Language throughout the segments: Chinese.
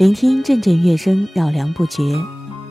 聆听阵阵乐声，绕梁不绝；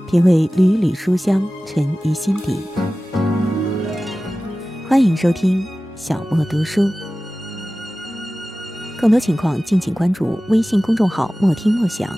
品味缕缕书香，沉于心底。欢迎收听小莫读书。更多情况，敬请关注微信公众号“莫听莫想”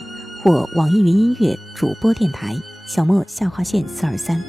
或网易云音乐主播电台“小莫下划线四二三”。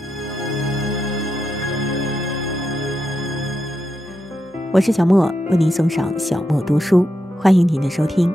我是小莫，为您送上小莫读书，欢迎您的收听。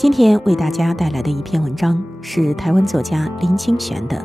今天为大家带来的一篇文章是台湾作家林清玄的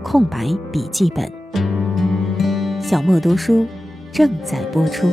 《空白笔记本》。小莫读书正在播出。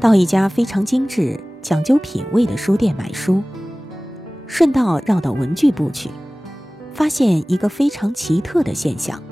到一家非常精致、讲究品味的书店买书，顺道绕到文具部去，发现一个非常奇特的现象：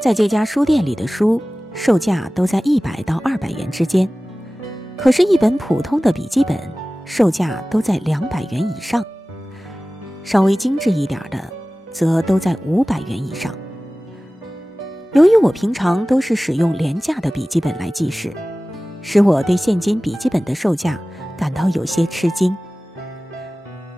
在这家书店里的书。售价都在一百到二百元之间，可是，一本普通的笔记本售价都在两百元以上，稍微精致一点的，则都在五百元以上。由于我平常都是使用廉价的笔记本来记事，使我对现今笔记本的售价感到有些吃惊。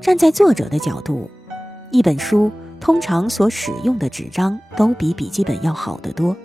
站在作者的角度，一本书通常所使用的纸张都比笔记本要好得多。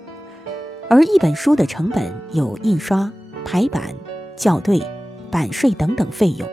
而一本书的成本有印刷、排版、校对、版税等等费用，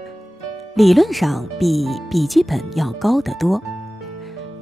理论上比笔记本要高得多。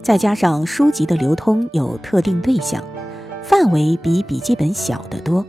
再加上书籍的流通有特定对象，范围比笔记本小得多，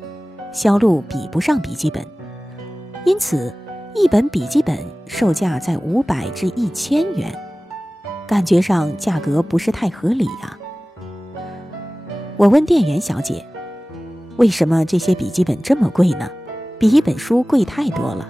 销路比不上笔记本，因此一本笔记本售价在五百至一千元，感觉上价格不是太合理呀。我问店员小姐。为什么这些笔记本这么贵呢？比一本书贵太多了。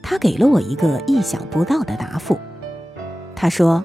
他给了我一个意想不到的答复。他说：“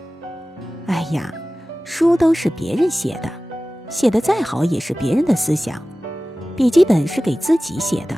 哎呀，书都是别人写的，写的再好也是别人的思想。笔记本是给自己写的，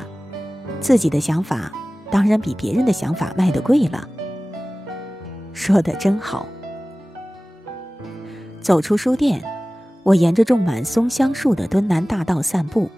自己的想法当然比别人的想法卖的贵了。”说的真好。走出书店。我沿着种满松香树的敦南大道散步，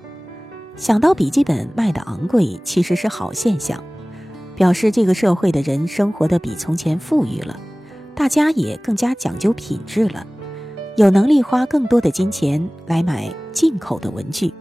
想到笔记本卖的昂贵其实是好现象，表示这个社会的人生活的比从前富裕了，大家也更加讲究品质了，有能力花更多的金钱来买进口的文具。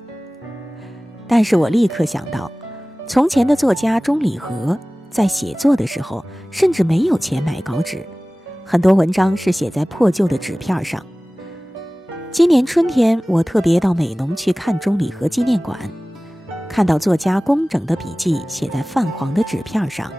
但是我立刻想到，从前的作家钟理和在写作的时候，甚至没有钱买稿纸，很多文章是写在破旧的纸片上。今年春天，我特别到美浓去看钟礼和纪念馆，看到作家工整的笔记写在泛黄的纸片上，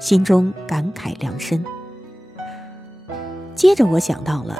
心中感慨良深。接着，我想到了，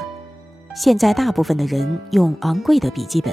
现在大部分的人用昂贵的笔记本，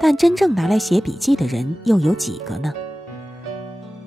但真正拿来写笔记的人又有几个呢？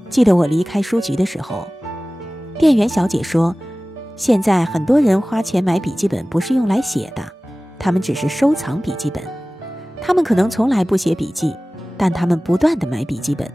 记得我离开书局的时候，店员小姐说，现在很多人花钱买笔记本不是用来写的。他们只是收藏笔记本，他们可能从来不写笔记，但他们不断的买笔记本，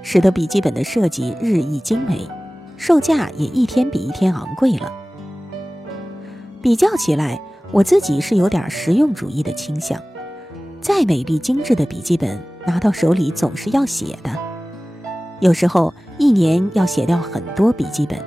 使得笔记本的设计日益精美，售价也一天比一天昂贵了。比较起来，我自己是有点实用主义的倾向，再美丽精致的笔记本拿到手里总是要写的，有时候一年要写掉很多笔记本，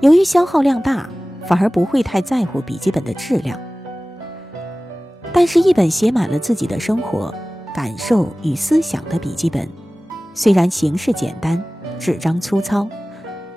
由于消耗量大，反而不会太在乎笔记本的质量。但是，一本写满了自己的生活、感受与思想的笔记本，虽然形式简单、纸张粗糙，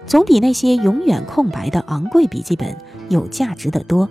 总比那些永远空白的昂贵笔记本有价值的多。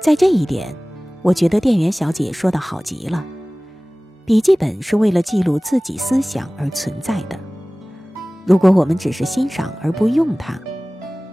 在这一点，我觉得店员小姐说的好极了。笔记本是为了记录自己思想而存在的。如果我们只是欣赏而不用它，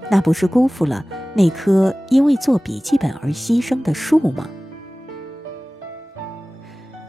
那不是辜负了那棵因为做笔记本而牺牲的树吗？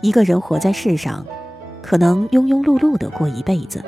一个人活在世上，可能庸庸碌碌的过一辈子，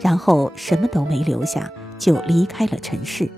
然后什么都没留下就离开了尘世。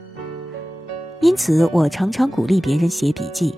因此，我常常鼓励别人写笔记，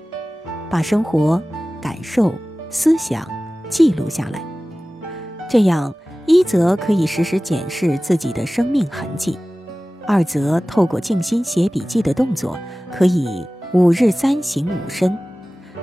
把生活、感受、思想记录下来。这样，一则可以时时检视自己的生命痕迹；二则透过静心写笔记的动作，可以五日三省吾身。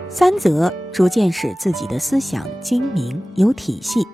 三则逐渐使自己的思想精明有体系。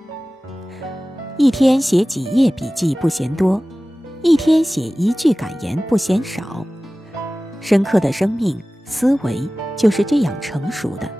一天写几页笔记不嫌多，一天写一句感言不嫌少。深刻的生命思维就是这样成熟的。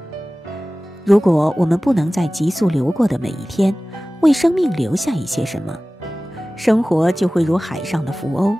如果我们不能在急速流过的每一天为生命留下一些什么，生活就会如海上的浮鸥，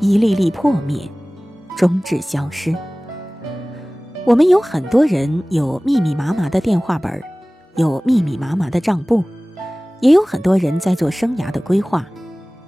一粒粒破灭，终至消失。我们有很多人有密密麻麻的电话本，有密密麻麻的账簿，也有很多人在做生涯的规划，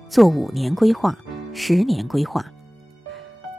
做五年规划、十年规划。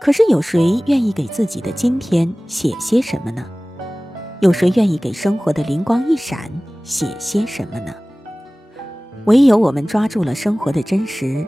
可是有谁愿意给自己的今天写些什么呢？有谁愿意给生活的灵光一闪写些什么呢？唯有我们抓住了生活的真实，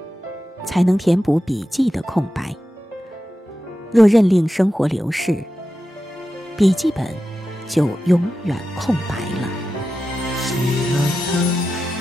才能填补笔记的空白。若任令生活流逝，笔记本就永远空白了。熄了灯，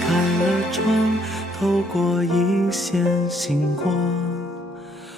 开了窗，透过一线星光，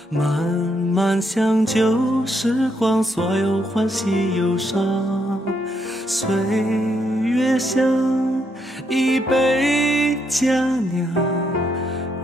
慢慢想旧时光，所有欢喜忧伤。岁月像一杯佳酿，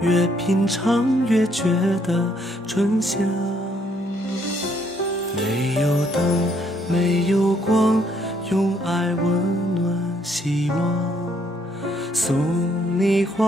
越品尝越觉得醇香。没有灯。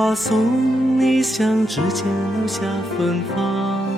花，送你向，指尖留下芬芳。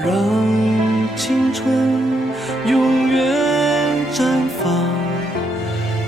让青春永远绽放，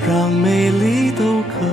让美丽都可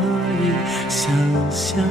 以想象。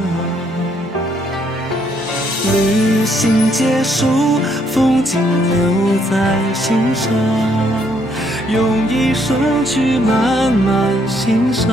旅行结束，风景留在心上。用一生去慢慢欣赏，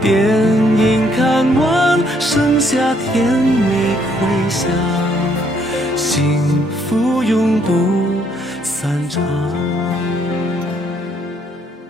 电影看完，剩下甜蜜回响，幸福永不散场。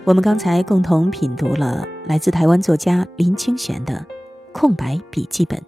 我们刚才共同品读了来自台湾作家林清玄的《空白笔记本》。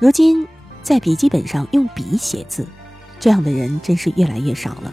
如今，在笔记本上用笔写字。这样的人真是越来越少了。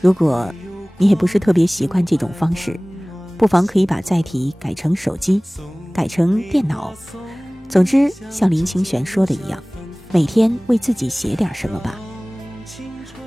如果你也不是特别习惯这种方式，不妨可以把载体改成手机，改成电脑。总之，像林清玄说的一样，每天为自己写点什么吧。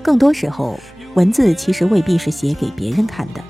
更多时候，文字其实未必是写给别人看的。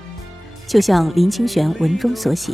就像林清玄文中所写，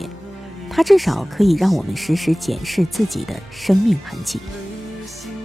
他至少可以让我们时时检视自己的生命痕迹。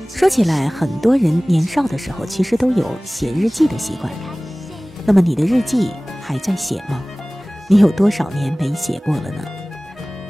说起来，很多人年少的时候其实都有写日记的习惯。那么，你的日记还在写吗？你有多少年没写过了呢？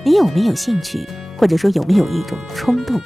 你有没有兴趣，或者说有没有一种冲动，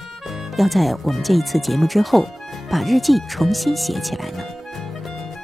要在我们这一次节目之后，把日记重新写起来呢？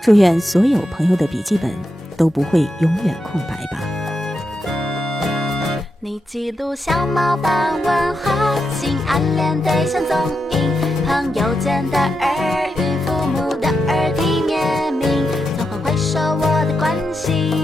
祝愿所有朋友的笔记本都不会永远空白吧。你记录小猫般问候，心暗恋对象踪影。朋友间的耳语，父母的耳提面命，总会回首我的关心。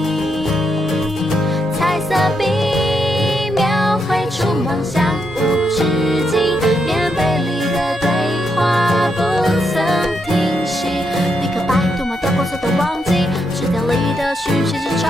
里的讯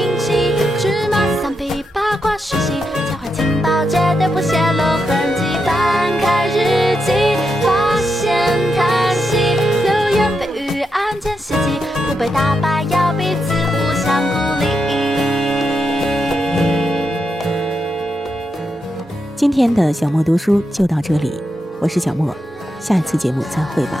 今天的小莫读书就到这里，我是小莫，下一次节目再会吧。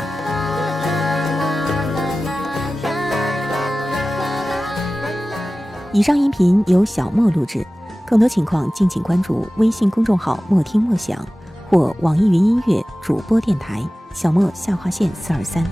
以上音频由小莫录制。更多情况，敬请关注微信公众号“莫听莫想”或网易云音乐主播电台“小莫下划线四二三”。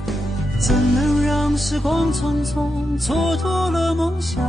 怎能让时光匆匆蹉跎了梦想？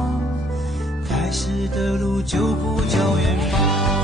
开始的路就不叫远方。